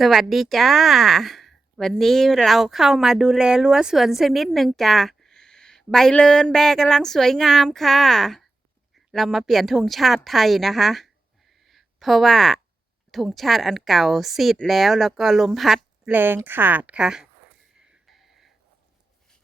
สวัสดีจ้า วันนี้เราเข้ามาดูแลรั้วสวนสักนิดหนึ่งจ้าใบเลินแบกำลังสวยงามค่ะ เรามาเปลี่ยนธงชาติไทยนะคะ เพราะว่าธงชาติอันเก่าซีดแล้วแล้วก็ลมพัดแรงขาดค่ะ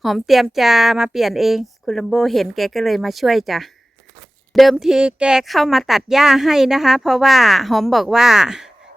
หอมเตรียมจะมาเปลี่ยนเอง คุณลัมโบเห็นแกก็เลยมาช่วยจ้ะเดิมทีแกเข้ามาตัดหญ้าให้นะคะ เพราะว่าหอมบอกว่า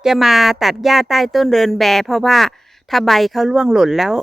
จะมาตัดหญ้าใต้ต้นเดินแบ เพราะว่าถ้าใบเขาร่วงหล่นแล้ว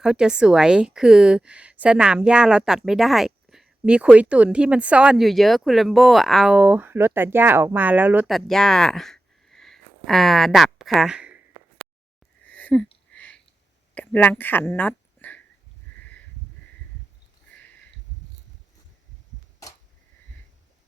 เขาจะสวยคือสนามหญ้าเราตัดไม่ได้ มีขุยตุ่นที่มันซ่อนอยู่เยอะคุณลัมโบเอารถตัดหญ้าออกมาแล้วรถตัดหญ้าอ่าดับค่ะกำลังขันน็อต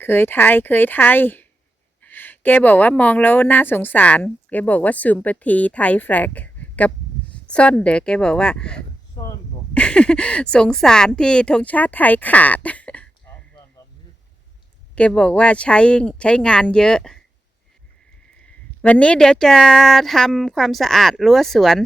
เคยไทยเคยไทย กบอกว่ามองแล้วน่าสงสาร แกบอกว่าซูมปทีไทยแฟลกกับซ่อนเด๋อแกบอกว่า สงสารที่ธงชาติไทยขาด แกบอกว่าใช้ใช้งานเยอะ วันนี้เดี๋ยวจะทำความสะอาดรั้วสวน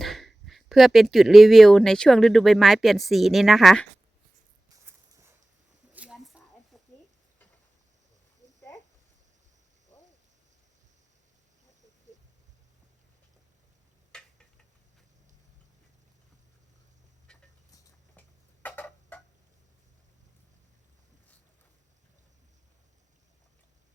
เพื่อเป็นจุดรีวิวในช่วงฤดูใบไม้เปลี่ยนสีนี้นะคะ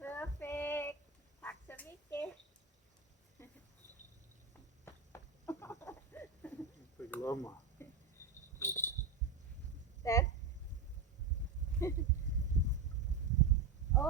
perfect ผักสมิเก Inte glömma. Dad โอ้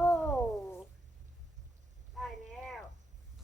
ได้แล้ว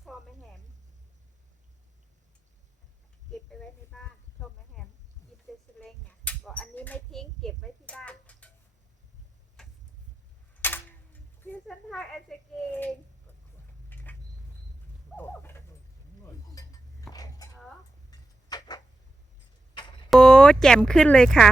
ชอบไหมแหม เก็บไปไว้ในบ้านชอบไหมแหมกินเป็นสเลงเนี่ยบอกอันนี้ไม่ทิ้งเก็บไว้ที่บ้าน พี่สันทากแอนเจเกงโอ้แจ่มขึ้นเลยค่ะ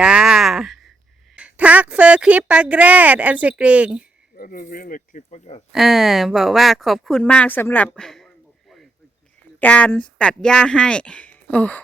Ja. Tack för klippa gräd, Else Kring. Ja, du ville klippa gräs. เออ บอกว่าขอบคุณมากสำหรับการตัดหญ้าให้ โอ้โห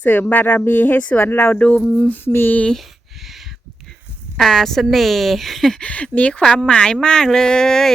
เสริมบารมีให้สวนเราดูมีอ่าเสน่ห์มีความหมายมากเลย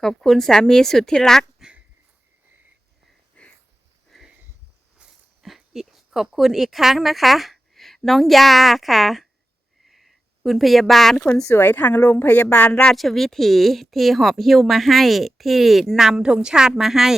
ขอบคุณสามีสุดที่รัก ขอบคุณอีกครั้งนะคะ น้องยาค่ะ คุณพยาบาลคนสวยทางโรงพยาบาลราชวิถีที่หอบหิ้วมาให้ที่นำธงชาติมาให้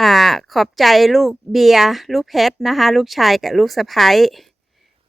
อ่าขอบใจลูกเบียร์ลูกเพชรนะคะ ลูกชายกับลูกสะพ้าย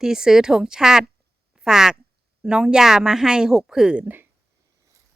ที่ซื้อธงชาติฝากน้องยามาให้หกผืน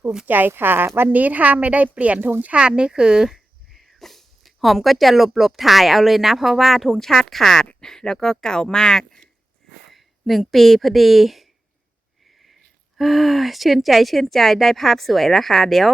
ภูมิใจค่ะ วันนี้ถ้าไม่ได้เปลี่ยนธงชาตินี่คือ หอมก็จะหลบหลบถ่ายเอาเลยนะ เพราะว่าธงชาติขาดแล้วก็เก่ามากหนึ่งปีพอดีชื่นใจชื่นใจได้ภาพสวยแล้วค่ะ เดี๋ยว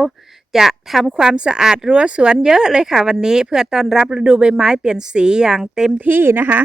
จะทำความสะอาดรั้วสวนเยอะเลยค่ะ วันนี้เพื่อต้อนรับฤดูใบไม้เปลี่ยนสีอย่างเต็มที่นะคะ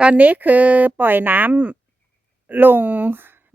ตอนนี้คือปล่อยน้ำลง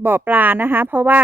บ่อปลานะคะ เพราะว่า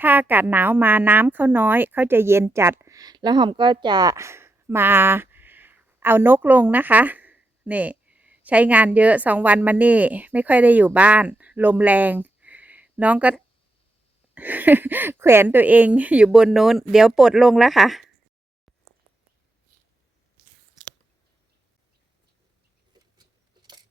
ถ้าอากาศหนาวมาน้ำเขาน้อยเขาจะเย็นจัด แล้วหอมก็จะมาเอานกลงนะคะนี่ใช้งานเยอะสองวันมานี่ ไม่ค่อยได้อยู่บ้าน ลมแรง น้องก็ แขวนตัวเองอยู่บนโน้น เดี๋ยวปลดลงแล้วค่ะ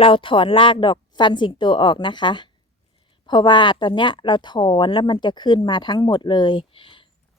เราถอนรากดอกฟันสิงโตออกนะคะ เพราะว่าตอนเนี้ยเราถอนแล้วมันจะขึ้นมาทั้งหมดเลย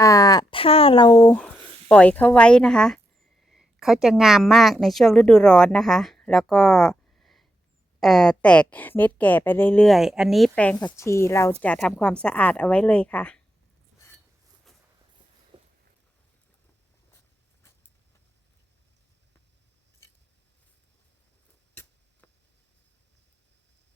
อ่าถ้าเราปล่อยเขาไว้นะคะ เขาจะงามมากในช่วงฤดูร้อนนะคะ แล้วก็แตกเม็ดแก่ไปเรื่อยๆ อันนี้แปลงผักชีเราจะทำความสะอาดเอาไว้เลยค่ะ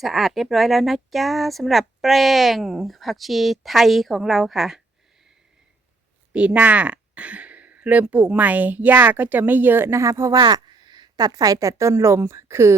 สะอาดเรียบร้อยแล้วนะจ๊ะสำหรับแปลงผักชีไทยของเราค่ะ ปีหน้า เริ่มปลูกใหม่หญ้าก็จะไม่เยอะนะคะ เพราะว่าตัดไฟแต่ต้นลมคือ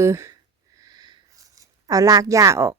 เอารากหญ้าออก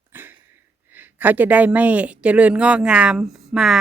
เขาจะได้ไม่เจริญงอกงามมา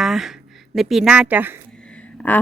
ในปีหน้าจะเอา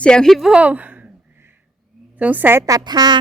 เสียงพี่โบสงสัยตัดทาง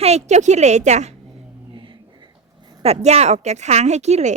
ให้เจ้าขี้เหร่จ้ะ ตัดหญ้าออกจากทางให้ขี้เหร่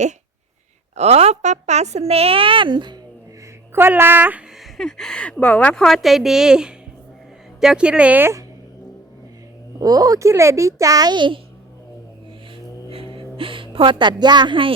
โอ้ป้าป้าสแนนคนลา บอกว่าพ่อใจดี เจ้าขี้เหร่โอ้ขี้เหร่ดีใจ พอตัดหญ้าให้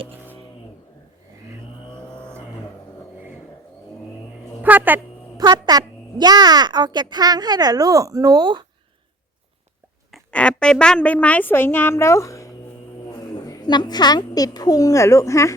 พ่อตัดพ่อตัดหญ้าออกจากทางให้เหรอลูก หนูอ่าไปบ้านใบไม้สวยงามแล้ว น้ำค้างติดพุงเหรอลูกฮะ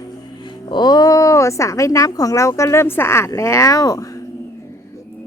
โอ้สระว่ายน้ำของเราก็เริ่มสะอาดแล้ว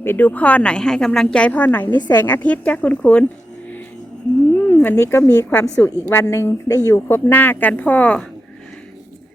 ไปดูพ่อหน่อยให้กำลังใจพ่อหน่อยนี่แสงอาทิตย์จ้ะคุณคุณอืมวันนี้ก็มีความสุขอีกวันหนึ่งได้อยู่ครบหน้ากันพ่อ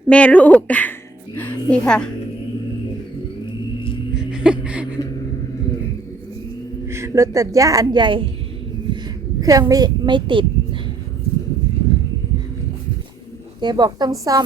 แม่ลูก นี่ค่ะ รถตัดหญ้าอันใหญ่ เครื่องไม่ไม่ติดแก บอกต้องซ่อม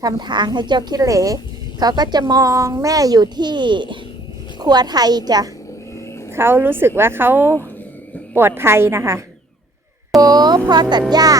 ทำทางให้เจ้าคิดเหลเขาก็จะมองแม่อยู่ที่ครัวไทยจ้ะเขารู้สึกว่าเขาปลอดภัยนะคะโอ้พอตัดหญ้า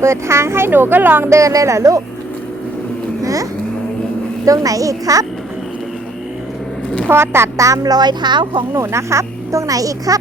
เปิดทางให้หนูก็ลองเดินเลยเหรอลูกฮะตรงไหนอีกครับ พอตัดตามรอยเท้าของหนูนะครับ ตรงไหนอีกครับ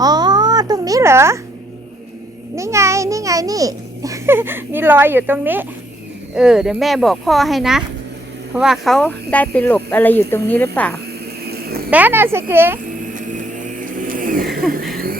อ๋อ ตรงนี้เหรอ นี่ไงนี่ไงนี่ นี่รอยอยู่ตรงนี้ เออ เดี๋ยวแม่บอกพ่อให้นะ เพราะว่าเขาได้ไปหลบอะไรอยู่ตรงนี้หรือเปล่าแดนอาสเก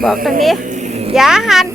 บอกตรงนี้ อย่าหัน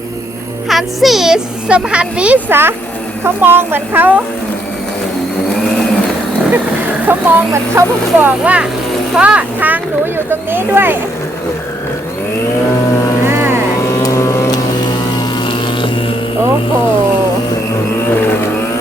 หันสี่สมหันวิสะเขามองเหมือนเขาเขามองเหมือนเขาเพิ่งบอกว่าพ่อทางหนูอยู่ตรงนี้ด้วยอ่า โอ้โห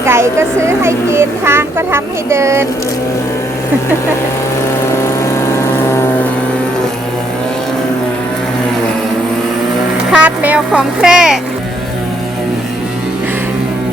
ไก่ก็ซื้อให้กินทางก็ทำให้เดินอาสแมวของแท้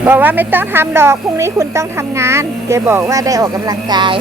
บอกว่าไม่ต้องทำดอกพรุ่งนี้คุณต้องทำงานแกบอกว่าได้ออกกำลังกาย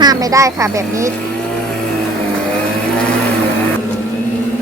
ห้ามไม่ได้ค่ะแบบนี้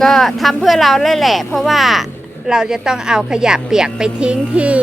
ก็ทำเพื่อเราเลยแหละ เพราะว่า เราจะต้องเอาขยะเปียกไปทิ้งที่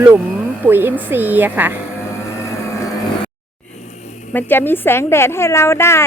หลุมปุ๋ยอินทรีย์ค่ะ มันจะมีแสงแดดให้เราได้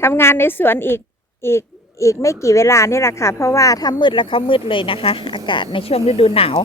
ทำงานในสวนอีกอีกอีกไม่กี่เวลานี่แหละค่ะ เพราะว่าถ้ามืดแล้วเขามืดเลยนะคะ อากาศในช่วงฤดูหนาว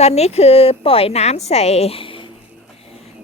ตอนนี้คือปล่อยน้ำใส่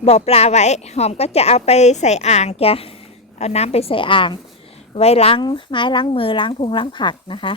บ่อปลาไว้ หอมก็จะเอาไปใส่อ่างจะเอาน้ำไปใส่อ่าง ไว้ล้างไม้ล้างมือล้างพุงล้างผักนะคะ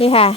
นี่ค่ะ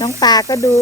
น้องปลาก็ดู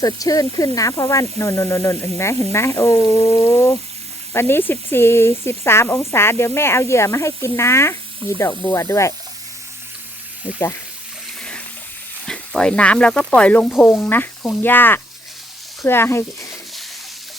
สดชื่นขึ้นนะ เพราะว่าโนนโนนโนนเห็นไหมเห็นไหมโอ้วันนี้สิบสี่สิบสามองศา เดี๋ยวแม่เอาเหยื่อมาให้กินนะ มีดอกบัวด้วย นี่จ้ะปล่อยน้ำแล้วก็ปล่อยลงพงนะพงหญ้า เพื่อให้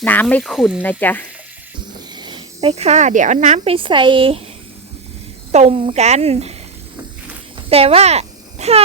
น้ำไม่ขุ่นนะจ๊ะ ไปค่ะ เดี๋ยวเอาน้ำไปใส่ต้มกัน แต่ว่าถ้า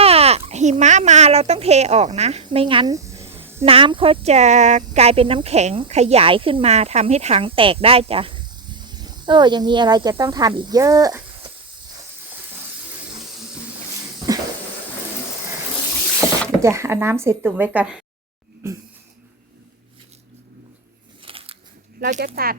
หิมะมาเราต้องเทออกนะ ไม่งั้นน้ำเขาจะกลายเป็นน้ำแข็งขยายขึ้นมาทำให้ถังแตกได้จ้ะ เออ ยังมีอะไรจะต้องทำอีกเยอะ จะเอาน้ำใส่ตุ่มไว้ก่อน เราจะตัด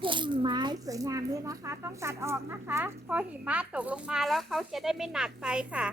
พุ่มไม้สวยงามนี้นะคะ ต้องตัดออกนะคะ พอหิมะตกลงมาแล้วเขาจะได้ไม่หนักไปค่ะ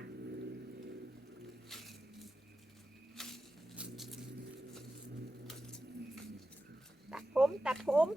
ตัดผมตัดผม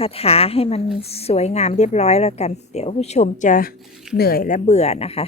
คาถาให้มันสวยงามเรียบร้อยแล้วกัน เดี๋ยวผู้ชมจะเหนื่อยและเบื่อนะคะ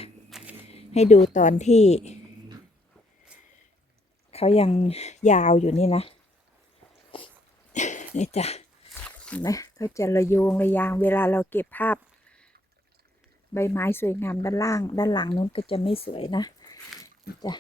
ให้ดูตอนที่ เขายังยาวอยู่นี่นะนี่จ้ะเห็นไหมเขาจะระโยงระยางเวลาเราเก็บภาพ ใบไม้สวยงามด้านล่าง ด้านหลังนู้นก็จะไม่สวยนะนจ้ะ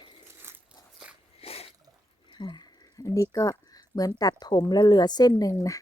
อันนี้ก็เหมือนตัดผมแล้วเหลือเส้นหนึ่งนะ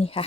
นี่ค่ะ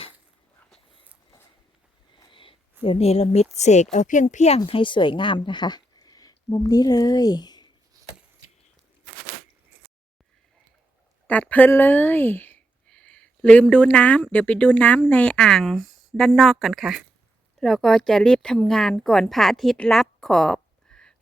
เดี๋ยวเนรมิตเสกเอาเพียงเพียงๆให้สวยงามนะคะ มุมนี้เลย ตัดเพลินเลย ลืมดูน้ำเดี๋ยวไปดูน้ำในอ่างด้านนอกกันค่ะ เราก็จะรีบทำงานก่อนพระอาทิตย์รับขอบ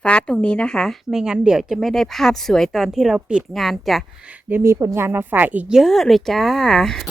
ฟ้าตรงนี้นะคะ ไม่งั้นเดี๋ยวจะไม่ได้ภาพสวยตอนที่เราปิดงานจ้ะ เดี๋ยวมีผลงานมาฝากอีกเยอะเลยจ้า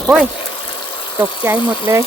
โอ้ย ตกใจหมดเลย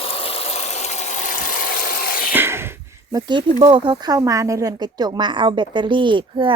เมื่อกี้พี่โบเขาเข้ามาในเรือนกระจกมาเอาแบตเตอรี่เพื่อ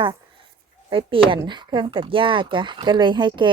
ไปเปลี่ยนเครื่องตัดหญ้าจ้ะ ก็เลยให้แก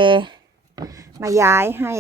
มาย้ายให้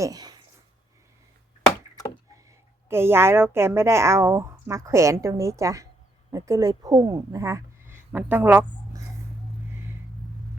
แกย้ายแล้วแกไม่ได้เอามาแขวนตรงนี้จ้ะ มันก็เลยพุ่งนะคะ มันต้องล็อก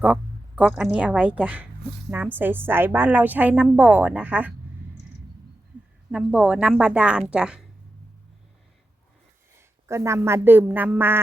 ก๊อกก๊อกอันนี้เอาไว้จ้ะน้ำใสๆบ้านเราใช้น้ำบ่อนะคะ น้ำบ่อน้ำบาดาลจ้ะก็นำมาดื่มนำมา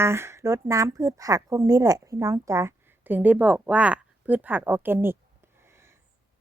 รดน้ำพืชผักพวกนี้แหละพี่น้องจ้ะถึงได้บอกว่าพืชผักออร์แกนิก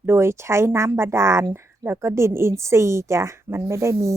โดยใช้น้ำบาดาล แล้วก็ดินอินทรีย์จ้ะมันไม่ได้มี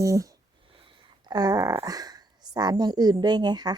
สารอย่างอื่นด้วยไงคะ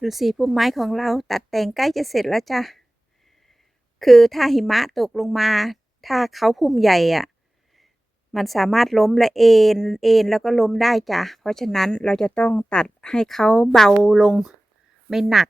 ดูสีพุ่มไม้ของเราตัดแต่งใกล้จะเสร็จแล้วจ้ะ คือถ้าหิมะตกลงมา ถ้าเขาพุ่มใหญ่อะ่ะ มันสามารถล้มและเอ็นเอ็นแล้วก็ล้มได้จ้ะ เพราะฉะนั้นเราจะต้องตัดให้เขาเบาลงไม่หนัก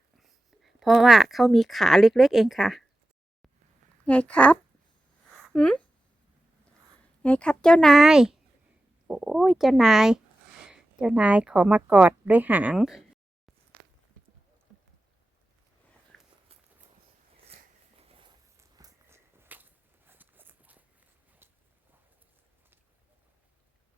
เพราะว่าเขามีขาเล็กๆเองค่ะ ไงครับหืมไงครับเจ้านาย โอ้ยเจ้านาย เจ้านายขอมากอดด้วยหาง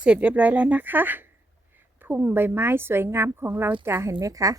เสร็จเรียบร้อยแล้วนะคะ พุ่มใบไม้สวยงามของเราจะเห็นไหมคะ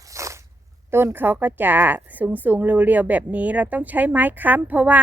ต้นเขาก็จะสูงสูงๆเรียวๆแบบนี้เราต้องใช้ไม้ค้ำเพราะว่า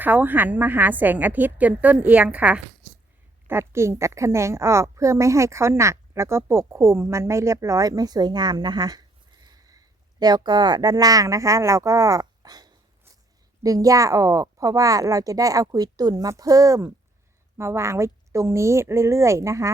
เขาหันมาหาแสงอาทิตย์จนต้นเอียงค่ะ ตัดกิ่งตัดแขนงออกเพื่อไม่ให้เขาหนัก แล้วก็ปกคลุมมันไม่เรียบร้อยไม่สวยงามนะคะ แล้วก็ด้านล่างนะคะ เราก็ดึงหญ้าออก เพราะว่าเราจะได้เอาขุยตุ่นมาเพิ่ม มาวางไว้ ตรงนี้เรื่อยๆนะคะ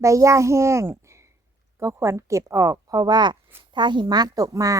ใบหญ้าแห้ง ก็ควรเก็บออก เพราะว่าถ้าหิมะตกมา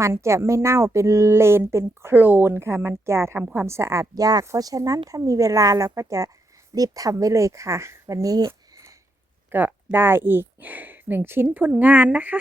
มันจะไม่เน่าเป็นเลนเป็นโคลนค่ะ มันจะทำความสะอาดยาก เพราะฉะนั้นถ้ามีเวลาเราก็จะรีบทำไว้เลยค่ะ วันนี้ก็ได้อีกหนึ่งชิ้นผลงานนะคะ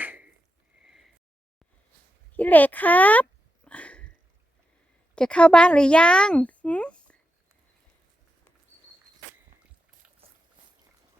พี่เล็กครับ จะเข้าบ้านหรือยังหืม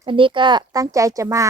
วันนี้ก็ตั้งใจจะมา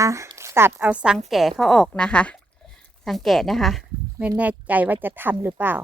ตัดเอาสังแก่เขาออกนะคะ สังแก่นะคะ ไม่แน่ใจว่าจะทันหรือเปล่า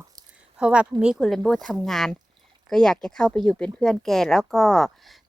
เพราะว่าพรุ่งนี้คุณเลมโบทำงาน ก็อยากจะเข้าไปอยู่เป็นเพื่อนแกแล้วก็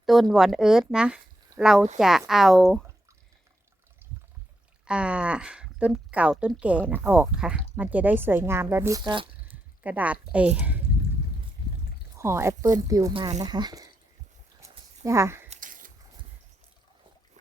ต้นวอนเอิร์ธนะ เราจะเอาอ่าต้นเก่าต้นแก่นะออกค่ะ มันจะได้สวยงามแล้วนี่ก็กระดาษเออห่อแอปเปิลปิวมานะคะเนี่ยค่ะ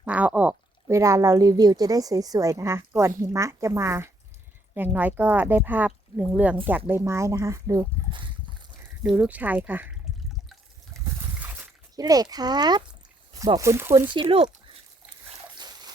มาเอาออก เวลาเรารีวิวจะได้สวยๆนะคะ ก่อนหิมะจะมา อย่างน้อยก็ได้ภาพเหลืองๆจากใบไม้นะคะ ดู ดูลูกชายค่ะพี่เล็กครับ บอกคุณคุณสิลูก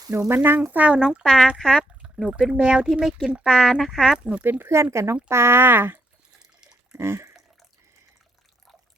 หนูมานั่งเฝ้าน้องปลาครับ หนูเป็นแมวที่ไม่กินปลานะครับ หนูเป็นเพื่อนกับน้องปลา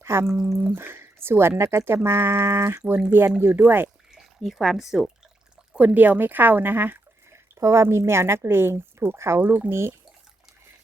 ทำสวนแล้วก็จะมาวนเวียนอยู่ด้วย มีความสุข คนเดียวไม่เข้านะคะ เพราะว่ามีแมวนักเลงภูเขาลูกนี้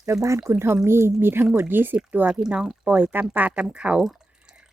แล้วบ้านคุณทอมมี่มีทั้งหมด 20 ตัวพี่น้องปล่อยตามป่าตามเขา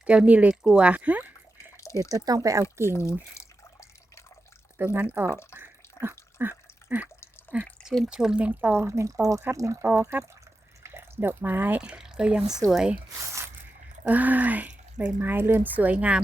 เจ้านี่เลยกลัวฮะเดี๋ยวจะต้องไปเอากิ่ง ตรงนั้นออกอะอะอะอะชื่นชมแมงปอแมงปอครับแมงปอครับ ดอกไม้ก็ยังสวย เอ้ยใบไม้เลื่อนสวยงาม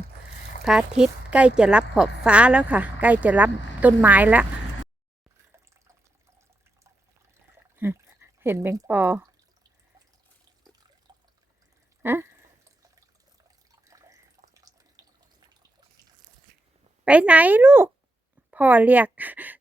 พระอาทิตย์ใกล้จะรับขอบฟ้าแล้วค่ะ ใกล้จะรับต้นไม้แล้ว เห็นแมงปอฮะไปไหนลูก พ่อเรียก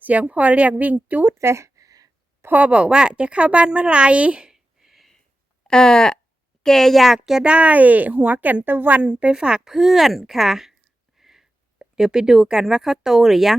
เสียงพ่อเรียกวิ่งจูดเลยพ่อบอกว่าจะเข้าบ้านเมื่อไหร่เออแกอยากจะได้หัวแก่นตะวันไปฝากเพื่อนค่ะ เดี๋ยวไปดูกันว่าเขาโตหรือยัง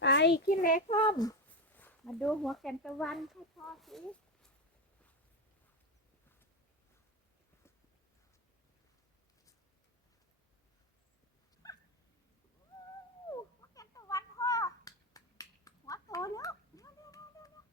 ไปขึ้นเลขพ่อมมาดูหัวแกนตะวันเขาอสิหัวแก่นตะวันพ่อ หัวโตแล้วเร็วเร็วเร็วเร็วเร็ว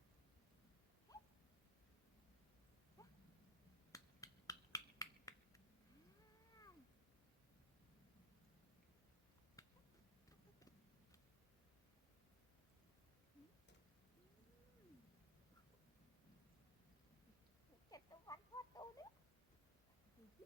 หัวแก่นตะวันพ่อโตแล้วดูสิ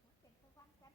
หัวแก่นตะวันกัน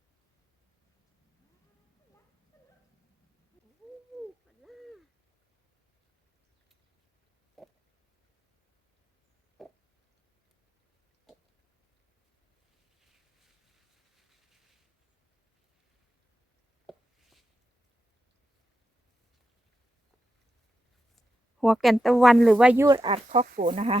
โอ้ หัวแก่นตะวันหรือว่ายูดอัดคอกปูนะคะ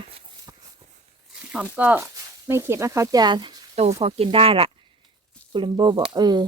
หอมก็ไม่คิดว่าเขาจะโตพอกินได้ละคุณลัมโบบอกเออ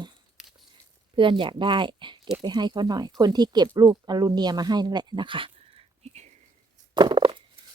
เพื่อนอยากได้ เก็บไปให้เขาหน่อย คนที่เก็บลูกอลูเนียมาให้นั่นแหละนะคะ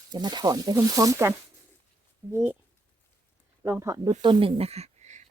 เดี๋ยวมาถอนไปพร้อมๆกันนี่ลองถอนดูต้นหนึ่งนะคะ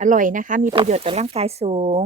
อร่อยนะคะ มีประโยชน์ต่อร่างกายสูง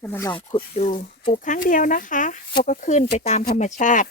จะมาลองขุดดูปลูกครั้งเดียวนะคะเขาก็ขึ้นไปตามธรรมชาติ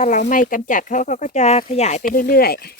ถ้าเราไม่กำจัดเขาเขาก็จะขยายไปเรื่อยๆ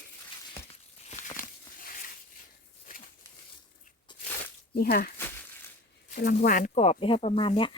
นี่ค่ะกำลังหวานกรอบเลยค่ะประมาณเนี้ย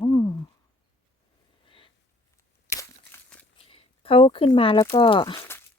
อืมเขาขึ้นมาแล้วก็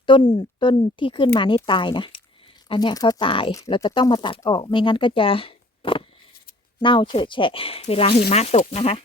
ต้นต้นที่ขึ้นมานี่ตายนะ อันเนี้ยเขาตายเราจะต้องมาตัดออกไม่งั้นก็จะเน่าเฉอะแฉะ เวลาหิมะตกนะคะ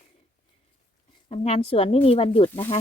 ทำงานสวนไม่มีวันหยุดนะคะ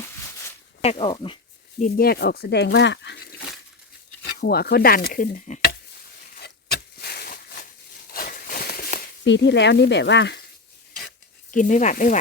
แยกออกนะดินแยกออกแสดงว่า หัวเขาดันขึ้นนะคะปีที่แล้วนี่แบบว่า กินไม่หวัดไม่ไหว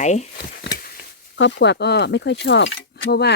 ครอบครัวก็ไม่ค่อยชอบ เพราะว่า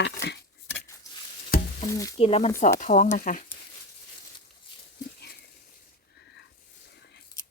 มันกินแล้วมันเสาะท้องนะคะ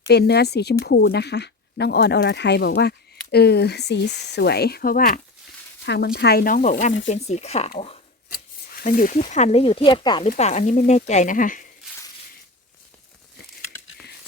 เป็นเนื้อสีชมพูนะคะ น้องออนอรไทยบอกว่า เออ สีสวย เพราะว่า ทางเมืองไทยน้องบอกว่ามันเป็นสีขาว มันอยู่ที่พันธุ์หรืออยู่ที่อากาศหรือเปล่า อันนี้ไม่แน่ใจนะคะ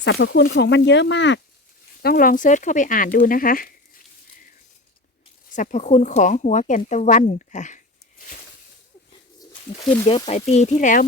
สรรพคุณของมันเยอะมาก ต้องลองเซิร์ชเข้าไปอ่านดูนะคะสรรพคุณของหัวแก่นตะวันค่ะ ขึ้นเยอะไปปีที่แล้ว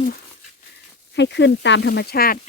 ให้ขึ้นตามธรรมชาติ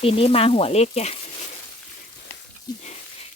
ปีนี้มาหัวเล็กจ้ะ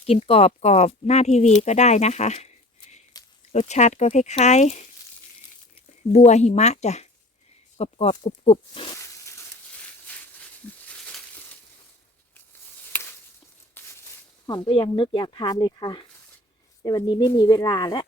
กินกรอบกรอบหน้าทีวีก็ได้นะคะ รสชาติก็คล้าย ๆ บัวหิมะจ้ะกรอบกรอบๆกรุบกรุบหอมก็ยังนึกอยากทานเลยค่ะ แต่วันนี้ไม่มีเวลาแล้ว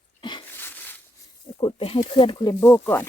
เดี๋ยวขุดไปให้เพื่อนคุณเลมโบก่อน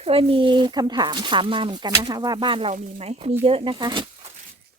เคยมีคำถามถามมาเหมือนกันนะคะ ว่าบ้านเรามีไหม มีเยอะนะคะ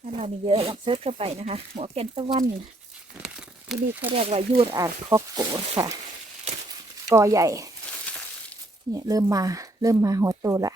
บ้านเรามีเยอะลองเซิร์ชเข้าไปนะคะ หัวแกนตะวันที่นี่เขาเรียกว่ายูดอาร์คอกโกค่ะ กอใหญ่ เนี่ยเริ่มมาเริ่มมาหัวโตละ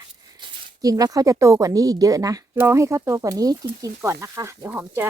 จริงแล้วเขาจะโตกว่านี้อีกเยอะนะรอให้เขาโตกว่านี้จริง ๆ ก่อนนะคะ เดี๋ยวหอมจะ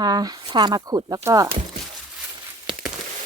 มาพามาขุดแล้วก็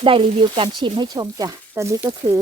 ได้รีวิวการชิมให้ชมจ้ะตอนนี้ก็คือ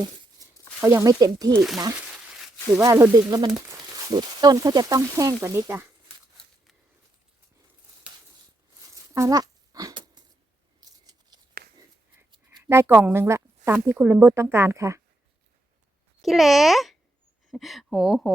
เขายังไม่เต็มที่นะ หรือว่าเราดึงแล้วมันหลุดต้นเขาจะต้องแห้งกว่านี้จ้ะเอาละ ได้กล่องหนึ่งละ ตามที่คุณเลมโบต้องการค่ะคิเลโหโห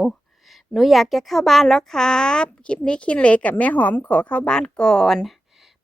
หนูอยากจะเข้าบ้านแล้วครับ คลิปนี้คิเลกับแม่หอมขอเข้าบ้านก่อน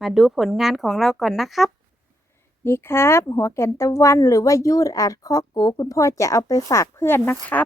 มาดูผลงานของเราก่อนนะครับ นี่ครับ หัวแกนตะวันหรือว่ายูดอาร์คอกกูคุณพ่อจะเอาไปฝากเพื่อนนะครับ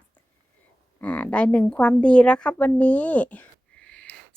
อ่า ได้หนึ่งความดีแล้วครับวันนี้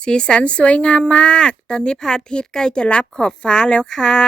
สีสันสวยงามมาก ตอนนี้พระอาทิตย์ใกล้จะรับขอบฟ้าแล้วค่ะ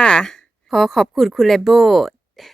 ขอขอบคุณคุณเลโบ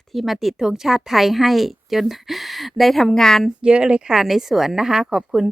ที่มาติดธงชาติไทยให้จนได้ทำงานเยอะเลยค่ะในสวนนะคะ ขอบคุณ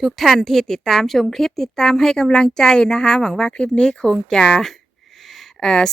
ทุกท่านที่ติดตามชมคลิปติดตามให้กำลังใจนะคะ หวังว่าคลิปนี้คงจะ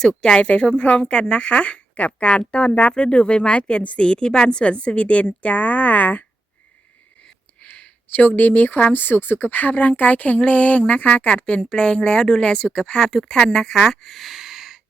สุขใจไปพร้อมๆกันนะคะ กับการต้อนรับฤดูใบไม้เปลี่ยนสีที่บ้านสวนสวีเดนจ้า โชคดีมีความสุขสุขภาพร่างกายแข็งแรงนะคะ กาศเปลี่ยนแปลงแล้วดูแลสุขภาพทุกท่านนะคะ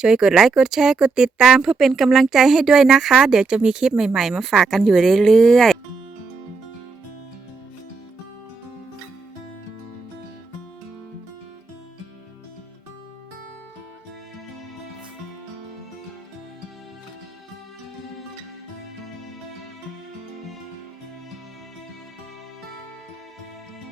ช่วยกดไลค์กดแชร์กดติดตามเพื่อเป็นกำลังใจให้ด้วยนะคะ เดี๋ยวจะมีคลิปใหม่ ๆ มาฝากกันอยู่เรื่อย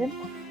เดินไป